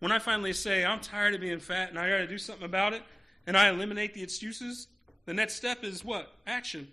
When I finally say, I'm tired of being fat and I got to do something about it, and I eliminate the excuses, the next step is what? Action.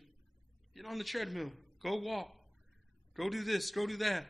Get on the treadmill. Go walk. Go do this. Go do that.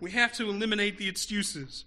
We have to eliminate the excuses.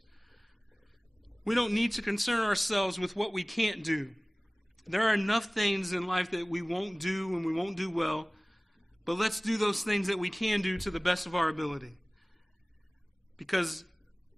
We don't need to concern ourselves with what we can't do. There are enough things in life that we won't do and we won't do well but let's do those things that we can do to the best of our ability. Because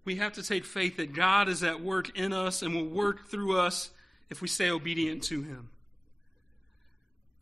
we have to take faith that God is at work in us and will work through us if we stay obedient to Him.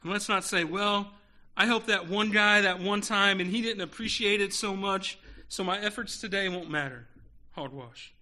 And let's not say, well, I helped that one guy that one time and he didn't appreciate it so much, so my efforts today won't matter. Hard wash.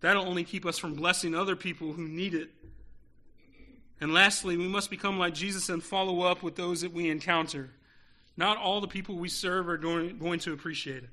That'll only keep us from blessing other people who need it. And lastly, we must become like Jesus and follow up with those that we encounter. Not all the people we serve are going, going to appreciate it,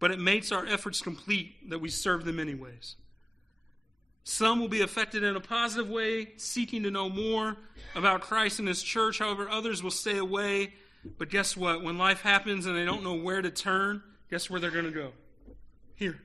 but it makes our efforts complete that we serve them anyways. Some will be affected in a positive way, seeking to know more about Christ and His church. However, others will stay away. But guess what? When life happens and they don't know where to turn, guess where they're going to go? Here.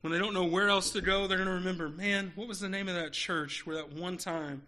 When they don't know where else to go, they're going to remember, man, what was the name of that church where that one time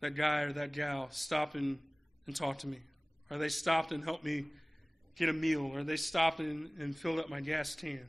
that guy or that gal stopped and, and talked to me? Or they stopped and helped me get a meal? Or they stopped and, and filled up my gas can?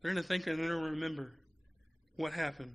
They're going to think and they're going to remember what happened.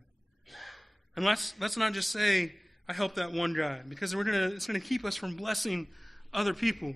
And let's, let's not just say, I helped that one guy, because we're gonna, it's going to keep us from blessing other people.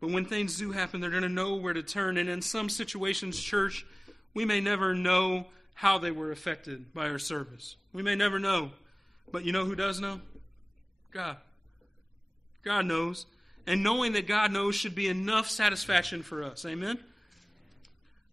But when things do happen, they're going to know where to turn. And in some situations, church, we may never know how they were affected by our service. We may never know. But you know who does know? God. God knows. And knowing that God knows should be enough satisfaction for us. Amen?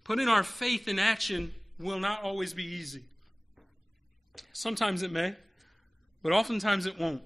Putting our faith in action will not always be easy. Sometimes it may, but oftentimes it won't.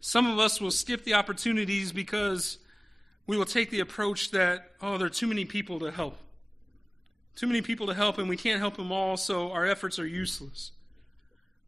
Some of us will skip the opportunities because we will take the approach that, oh, there are too many people to help. Too many people to help, and we can't help them all, so our efforts are useless.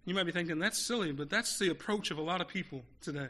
You might be thinking, that's silly, but that's the approach of a lot of people today.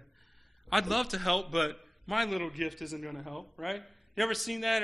I'd love to help, but my little gift isn't going to help, right? You ever seen that?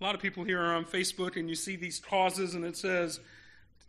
A lot of people here are on Facebook, and you see these causes, and it says,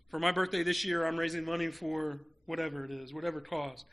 for my birthday this year, I'm raising money for whatever it is, whatever cause.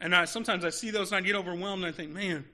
And I, sometimes I see those and I get overwhelmed and I think, man,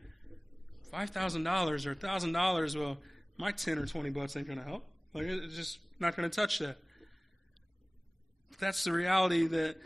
$5,000 or $1,000, well, my 10 or 20 bucks ain't going to help. Like, it's just not going to touch that. That's the reality that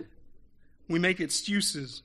we make excuses.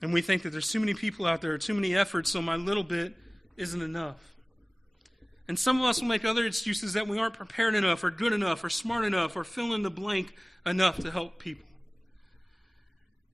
And we think that there's too many people out there, too many efforts, so my little bit isn't enough. And some of us will make other excuses that we aren't prepared enough, or good enough, or smart enough, or fill in the blank enough to help people.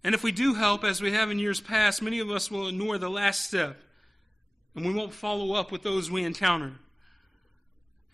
And if we do help, as we have in years past, many of us will ignore the last step and we won't follow up with those we encounter.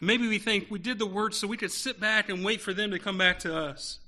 Maybe we think we did the work so we could sit back and wait for them to come back to us.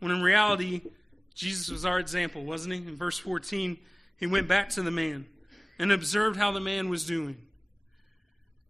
When in reality, Jesus was our example, wasn't he? In verse 14, he went back to the man and observed how the man was doing,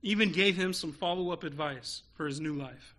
even gave him some follow up advice for his new life.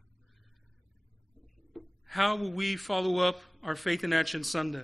How will we follow up our Faith in Action Sunday?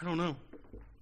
I don't know.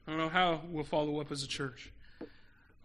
I don't know how we'll follow up as a church.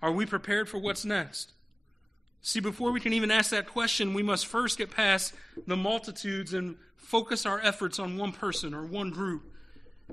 Are we prepared for what's next? See, before we can even ask that question, we must first get past the multitudes and focus our efforts on one person or one group,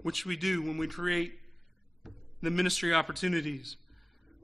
which we do when we create the ministry opportunities.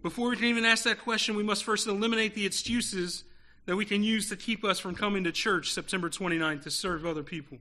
Before we can even ask that question, we must first eliminate the excuses that we can use to keep us from coming to church September 29th to serve other people.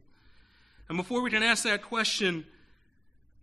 And before we can ask that question,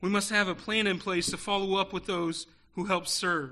we must have a plan in place to follow up with those who help serve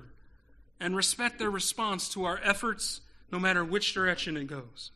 and respect their response to our efforts, no matter which direction it goes.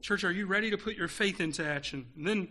Church, are you ready to put your faith into action? And then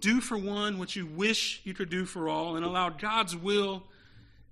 do for one what you wish you could do for all, and allow God's will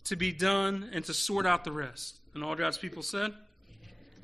to be done and to sort out the rest. And all God's people said,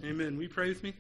Amen. We pray with me?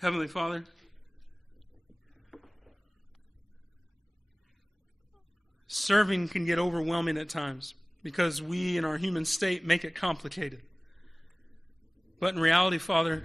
Heavenly Father, serving can get overwhelming at times because we in our human state make it complicated. But in reality, Father,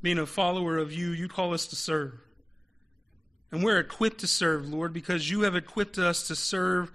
being a follower of you, you call us to serve. And we're equipped to serve, Lord, because you have equipped us to serve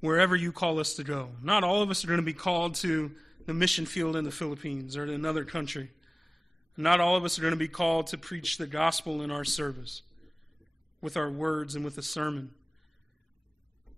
wherever you call us to go. Not all of us are going to be called to the mission field in the Philippines or to another country. Not all of us are going to be called to preach the gospel in our service with our words and with a sermon.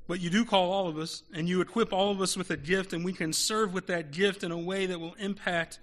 But you do call all of us, and you equip all of us with a gift, and we can serve with that gift in a way that will impact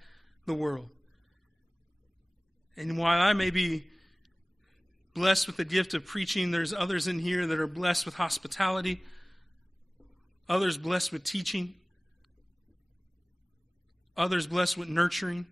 the world. And while I may be blessed with the gift of preaching, there's others in here that are blessed with hospitality, others blessed with teaching, others blessed with nurturing,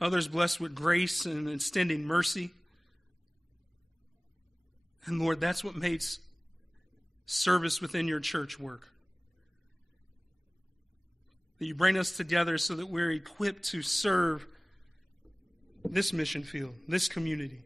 others blessed with grace and extending mercy. And Lord, that's what makes service within your church work. that you bring us together so that we're equipped to serve this mission field, this community.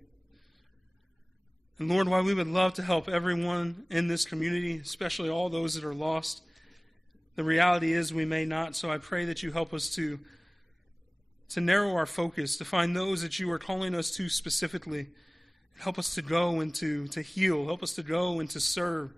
And Lord, while we would love to help everyone in this community, especially all those that are lost, the reality is we may not. So I pray that you help us to, to narrow our focus, to find those that you are calling us to specifically. Help us to go and to, to heal. Help us to go and to serve,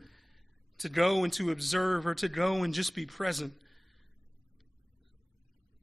to go and to observe, or to go and just be present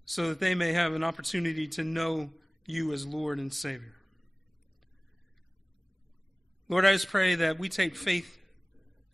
so that they may have an opportunity to know you as Lord and Savior. Lord, I just pray that we take faith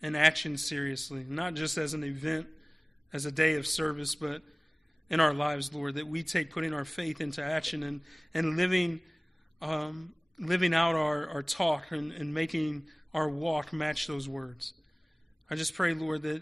and action seriously, not just as an event, as a day of service, but in our lives, Lord, that we take putting our faith into action and, and living, um, living out our, our talk and, and making our walk match those words. I just pray, Lord, that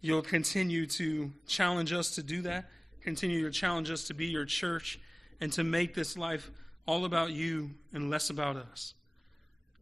you'll continue to challenge us to do that, continue to challenge us to be your church, and to make this life all about you and less about us.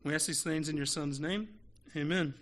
We ask these things in your Son's name. Amen.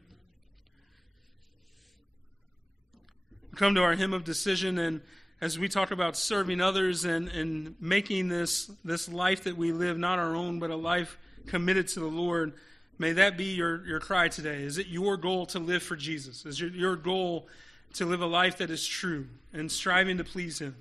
We come to our hymn of decision, and as we talk about serving others and, and making this, this life that we live not our own, but a life committed to the Lord, may that be your, your cry today. Is it your goal to live for Jesus? Is your, your goal to live a life that is true and striving to please Him?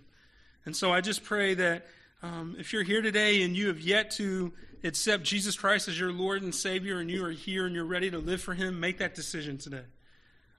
And so I just pray that um, if you're here today and you have yet to accept Jesus Christ as your Lord and Savior, and you are here and you're ready to live for Him, make that decision today.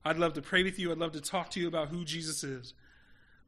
I'd love to pray with you. I'd love to talk to you about who Jesus is.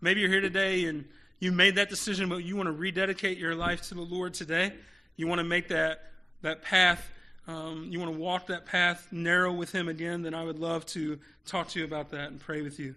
Maybe you're here today and you made that decision, but you want to rededicate your life to the Lord today. You want to make that, that path, um, you want to walk that path narrow with Him again, then I would love to talk to you about that and pray with you.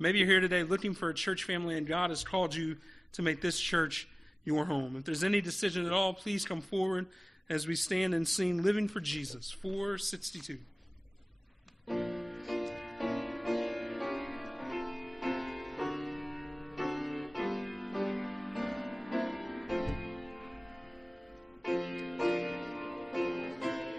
Maybe you're here today looking for a church family, and God has called you to make this church your home. If there's any decision at all, please come forward as we stand and sing Living for Jesus, 462.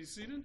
Be seated.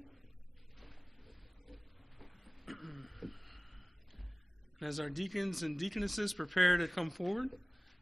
As our deacons and deaconesses prepare to come forward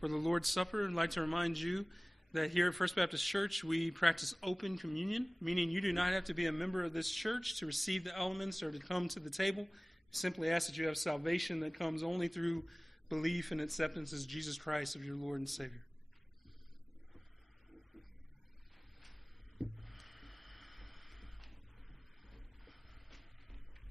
for the Lord's Supper, I'd like to remind you that here at First Baptist Church we practice open communion, meaning you do not have to be a member of this church to receive the elements or to come to the table. We simply ask that you have salvation that comes only through belief and acceptance as Jesus Christ of your Lord and Savior.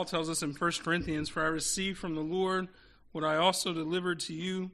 Paul tells us in 1 Corinthians, For I received from the Lord what I also delivered to you,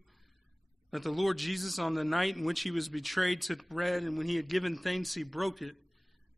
that the Lord Jesus, on the night in which he was betrayed, took bread, and when he had given thanks, he broke it.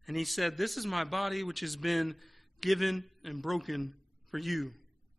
And he said, This is my body, which has been given and broken for you.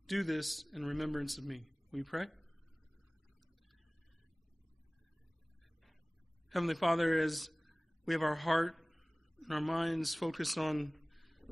Do this in remembrance of me. Will you pray? Heavenly Father, as we have our heart and our minds focused on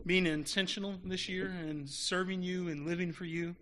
being intentional this year and serving you and living for you.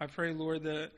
I pray, Lord, that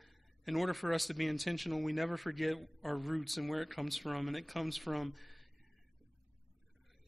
in order for us to be intentional, we never forget our roots and where it comes from. And it comes from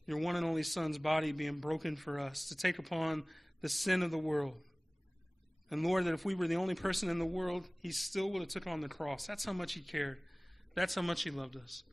your one and only Son's body being broken for us to take upon the sin of the world. And Lord, that if we were the only person in the world, He still would have took on the cross. That's how much He cared. That's how much He loved us.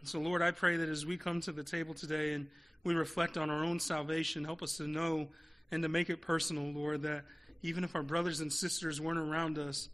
And so, Lord, I pray that as we come to the table today and we reflect on our own salvation, help us to know and to make it personal, Lord, that even if our brothers and sisters weren't around us,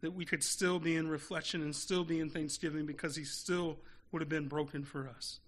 that we could still be in reflection and still be in thanksgiving because he still would have been broken for us.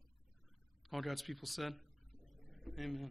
All God's people said, Amen.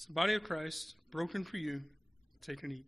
It's the body of Christ, broken for you. Take and eat.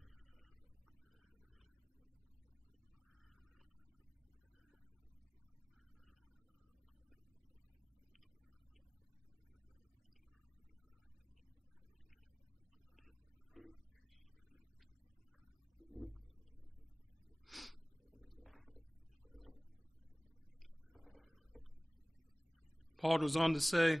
Goes on to say,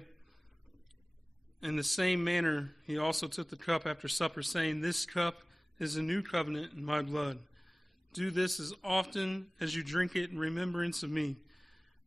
In the same manner, he also took the cup after supper, saying, This cup is a new covenant in my blood. Do this as often as you drink it in remembrance of me.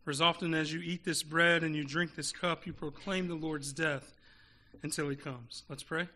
For as often as you eat this bread and you drink this cup, you proclaim the Lord's death until he comes. Let's pray.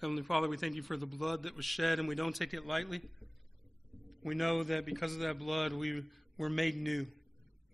Heavenly Father, we thank you for the blood that was shed, and we don't take it lightly. We know that because of that blood, we were made new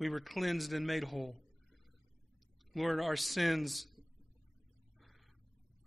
we were cleansed and made whole. Lord, our sins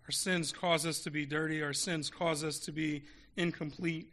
our sins cause us to be dirty, our sins cause us to be incomplete.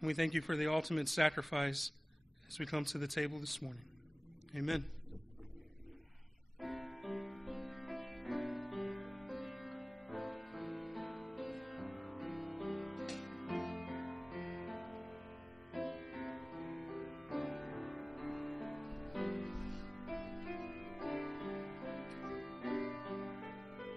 And we thank you for the ultimate sacrifice as we come to the table this morning. Amen.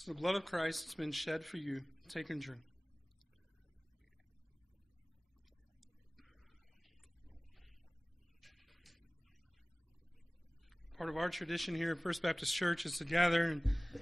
It's the blood of Christ that's been shed for you. Take and drink. Part of our tradition here at First Baptist Church is to gather and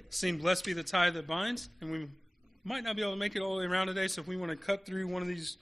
sing Blessed be the tie that binds. And we might not be able to make it all the way around today, so if we want to cut through one of these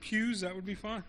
pews, that would be fine.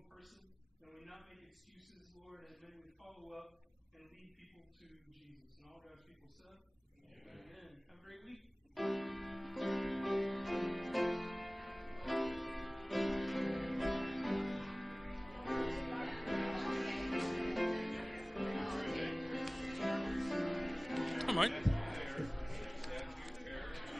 One person. May we not make excuses, Lord, and may we follow up and lead people to Jesus. And all God's people said,